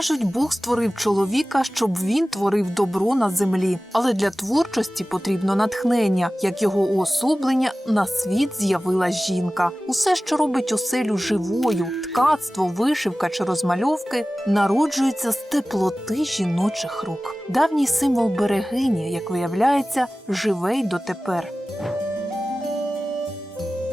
Кажуть, Бог створив чоловіка, щоб він творив добро на землі. Але для творчості потрібно натхнення. Як його уособлення на світ з'явилась жінка. Усе, що робить оселю живою, ткацтво, вишивка чи розмальовки, народжується з теплоти жіночих рук. Давній символ берегині, як виявляється, живе й дотепер.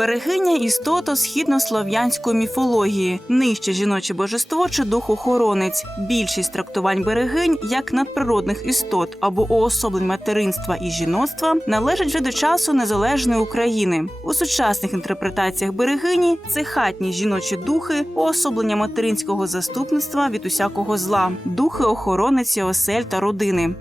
Берегиня істота східнослов'янської міфології, нижче жіноче божество чи дух-охоронець. Більшість трактувань берегинь як надприродних істот або уособлень материнства і жіноцтва належать вже до часу незалежної України. У сучасних інтерпретаціях берегині це хатні жіночі духи, уособлення материнського заступництва від усякого зла, духи охоронниці осель та родини.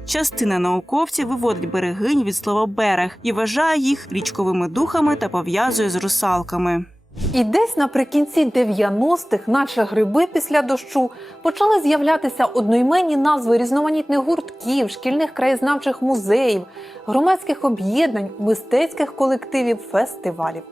Частина науковців виводить берегинь від слова берег і вважає їх річковими духами та пов'язує з русалками. І десь наприкінці 90-х, наче гриби після дощу, почали з'являтися одноіменні назви різноманітних гуртків, шкільних краєзнавчих музеїв, громадських об'єднань, мистецьких колективів, фестивалів.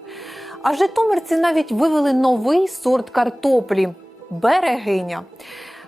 А житомирці навіть вивели новий сорт картоплі берегиня.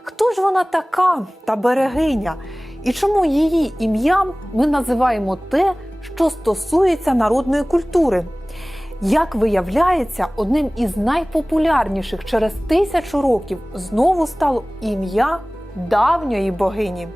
Хто ж вона така, та берегиня? І чому її ім'ям ми називаємо те, що стосується народної культури? Як виявляється, одним із найпопулярніших через тисячу років знову стало ім'я давньої богині.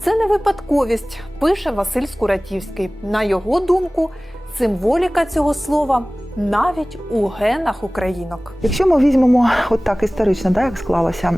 Це не випадковість, пише Василь Скуратівський. На його думку, символіка цього слова навіть у генах українок. Якщо ми візьмемо от так історично, да, як склалося,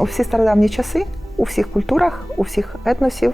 у всі стародавні часи, у всіх культурах, у всіх етносів,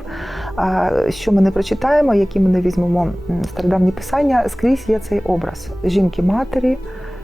що ми не прочитаємо, які ми не візьмемо стародавні писання, скрізь є цей образ жінки-матері,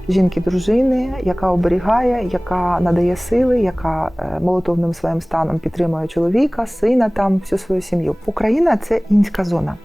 жінки-дружини, яка оберігає, яка надає сили, яка молотовним своїм станом підтримує чоловіка, сина, там всю свою сім'ю. Україна це інська зона.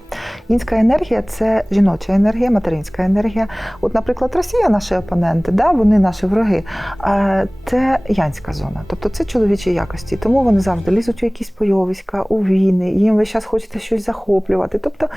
Інська енергія це жіноча енергія, материнська енергія. От, наприклад, Росія, наші опоненти, да, вони наші вороги. Це янська зона, тобто це чоловічі якості. Тому вони завжди лізуть у якісь бойовиська, у війни, їм весь час хочеться щось захоплювати. Тобто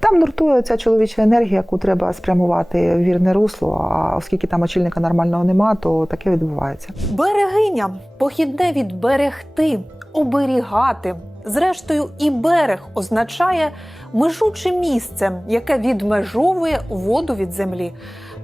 там нуртує ця чоловіча енергія, яку треба спрямувати в вірне русло. А оскільки там очільника нормального нема, то таке відбувається. Берегиня похідне від берегти, оберігати. Зрештою, і берег означає межуче місце, яке відмежовує воду від землі.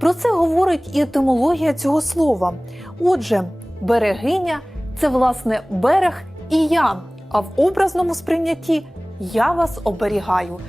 Про це говорить і етимологія цього слова. Отже, берегиня це власне берег і я. А в образному сприйнятті я вас оберігаю.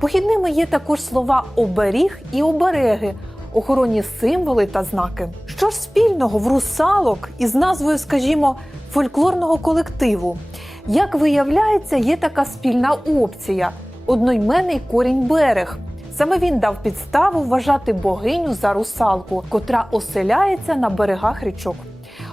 Похідними є також слова оберіг і обереги, охоронні символи та знаки. Що ж спільного в русалок із назвою, скажімо, фольклорного колективу? Як виявляється, є така спільна опція одноіменний корінь берег. Саме він дав підставу вважати богиню за русалку, котра оселяється на берегах річок.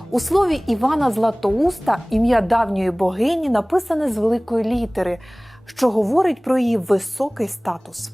У слові Івана Златоуста ім'я давньої богині написане з великої літери, що говорить про її високий статус.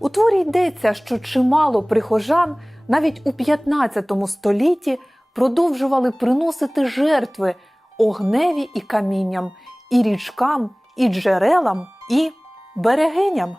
У творі йдеться, що чимало прихожан навіть у 15 столітті продовжували приносити жертви огневі і камінням, і річкам, і джерелам, і берегиням.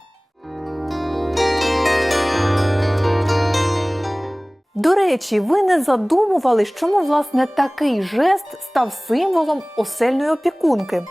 До речі, ви не задумувались, чому власне такий жест став символом осельної опікунки.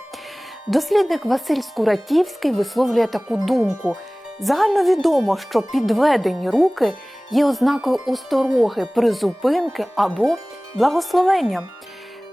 Дослідник Василь Скуратівський висловлює таку думку. Загальновідомо, що підведені руки є ознакою остороги, призупинки або благословення.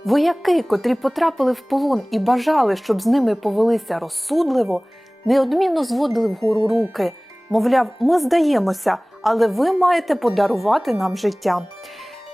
Вояки, котрі потрапили в полон і бажали, щоб з ними повелися розсудливо, неодмінно зводили вгору руки. Мовляв, ми здаємося, але ви маєте подарувати нам життя.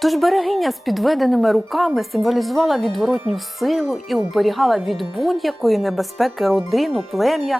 Тож берегиня з підведеними руками символізувала відворотню силу і оберігала від будь-якої небезпеки родину, плем'я,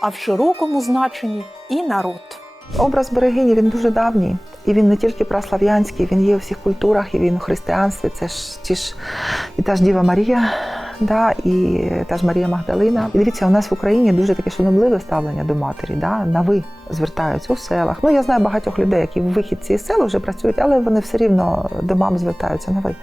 а в широкому значенні і народ. Образ берегині він дуже давній, і він не тільки праслав'янський, він є у всіх культурах, і він у християнстві. Це ж ті ж і та ж Діва Марія, да, і та ж Марія Магдалина. І дивіться, у нас в Україні дуже таке шанобливе ставлення до матері. Да, на ви звертаються у селах. Ну я знаю багатьох людей, які в вихідці із сел вже працюють, але вони все рівно до мам звертаються на ви.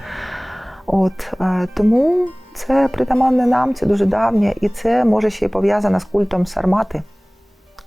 От е, тому це притаманне нам, це дуже давнє, і це може ще й пов'язано з культом сармати,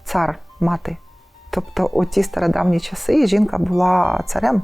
цар, мати Тобто, у ті стародавні часи жінка була царем,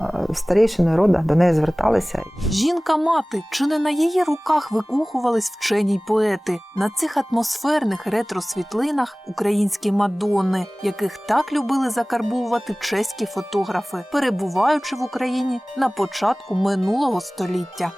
е, старейшиною рода, до неї зверталися. Жінка мати, чи не на її руках викухувались вчені й поети на цих атмосферних ретро-світлинах українські мадонни, яких так любили закарбовувати чеські фотографи, перебуваючи в Україні на початку минулого століття.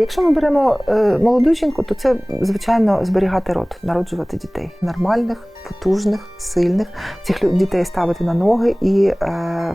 Якщо ми беремо е, молоду жінку, то це звичайно зберігати род, народжувати дітей нормальних, потужних, сильних. Цих дітей ставити на ноги і, е,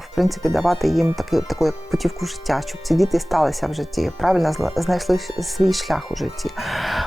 в принципі, давати їм таку, таку путівку життя, щоб ці діти сталися в житті, правильно знайшли свій шлях у житті.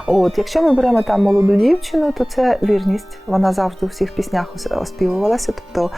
От, якщо ми беремо там молоду дівчину, то це вірність. Вона завжди у всіх піснях оспівувалася. Тобто,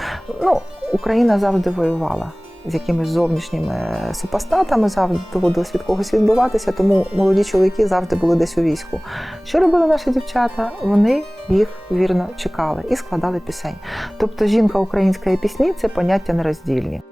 ну, Україна завжди воювала з якимись зовнішніми супостатами, завжди доводилось від когось відбуватися, тому молоді чоловіки завжди були десь у війську. Що робили наші дівчата? Вони їх вірно чекали і складали пісень. Тобто жінка українська і пісні це поняття нероздільні.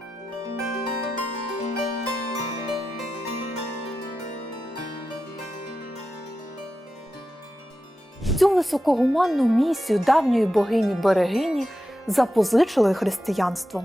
Цю високогуманну місію давньої богині берегині запозичили християнство.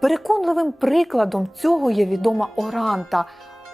Переконливим прикладом цього є відома Оранта,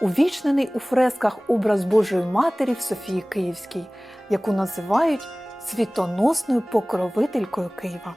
увічнений у фресках образ Божої Матері в Софії Київській, яку називають світоносною покровителькою Києва.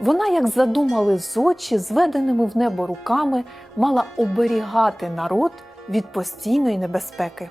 Вона, як задумали зодчі, зведеними в небо руками, мала оберігати народ від постійної небезпеки.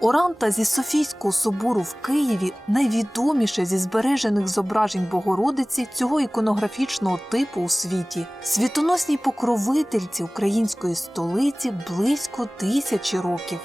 Оранта зі Софійського собору в Києві найвідоміше зі збережених зображень Богородиці цього іконографічного типу у світі. Світоносній покровительці української столиці близько тисячі років.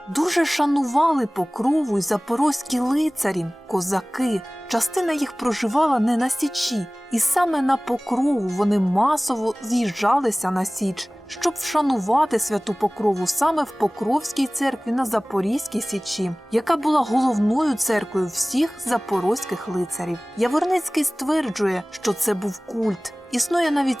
Дуже шанували покрову й запорозькі лицарі, козаки. Частина їх проживала не на січі, і саме на покрову вони масово з'їжджалися на січ, щоб вшанувати святу покрову саме в Покровській церкві на Запорізькій січі, яка була головною церквою всіх запорозьких лицарів. Яворницький стверджує, що це був культ. Існує навіть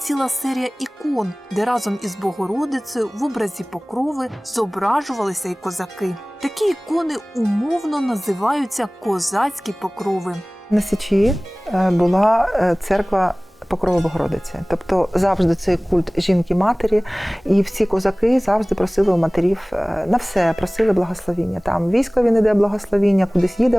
ціла серія ікон, де разом із Богородицею в образі покрови зображувалися й козаки. Такі ікони умовно називаються козацькі покрови. На Січі е, була е, церква Покрова Богородиці. Тобто завжди цей культ жінки-матері, і всі козаки завжди просили у матерів е, на все, просили благословіння. Там військові не йде благословіння, кудись їде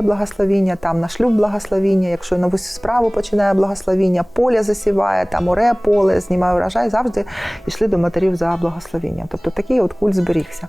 благословіння, там на шлюб благословіння, якщо нову справу починає благословіння, поля засіває, там оре поле, знімає урожай, завжди йшли до матерів за благословінням. Тобто такий от культ зберігся.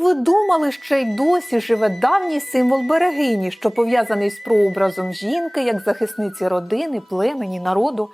Ви думали, ще й досі живе давній символ берегині, що пов'язаний з прообразом жінки як захисниці родини, племені, народу.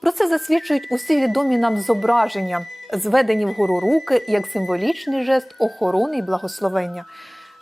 Про це засвідчують усі відомі нам зображення, зведені вгору руки як символічний жест охорони й благословення.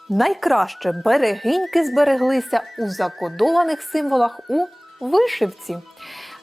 Найкраще берегиньки збереглися у закодованих символах у вишивці.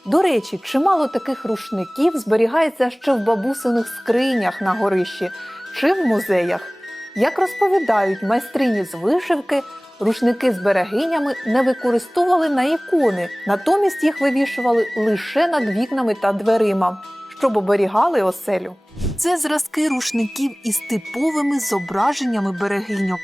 До речі, чимало таких рушників зберігається ще в бабусиних скринях на горищі чи в музеях. Як розповідають майстрині з вишивки, рушники з берегинями не використовували на ікони, натомість їх вивішували лише над вікнами та дверима, щоб оберігали оселю. Це зразки рушників із типовими зображеннями берегиньок.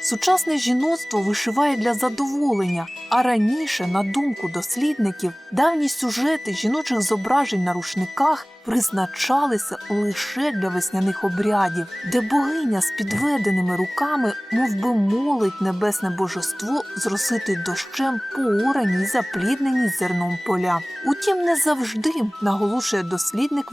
Сучасне жіноцтво вишиває для задоволення, а раніше, на думку дослідників, давні сюжети жіночих зображень на рушниках призначалися лише для весняних обрядів, де богиня з підведеними руками мов би, молить небесне божество зросити дощем поорані й запліднені зерном поля. Утім, не завжди наголошує дослідник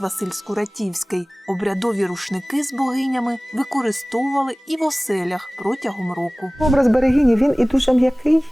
Василь Скуратівський. Обрядові рушники з богинями використовували і в оселях протягом року. Образ берегині він і дуже м'який,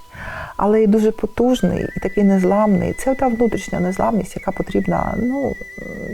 але і дуже потужний, і такий незламний. Це та внутрішня незламність, яка потрібна ну,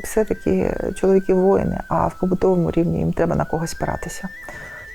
все-таки чоловіки воїни, а в побутовому рівні їм треба на когось спиратися.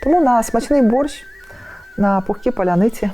Тому на смачний борщ, на пухкі поляниці.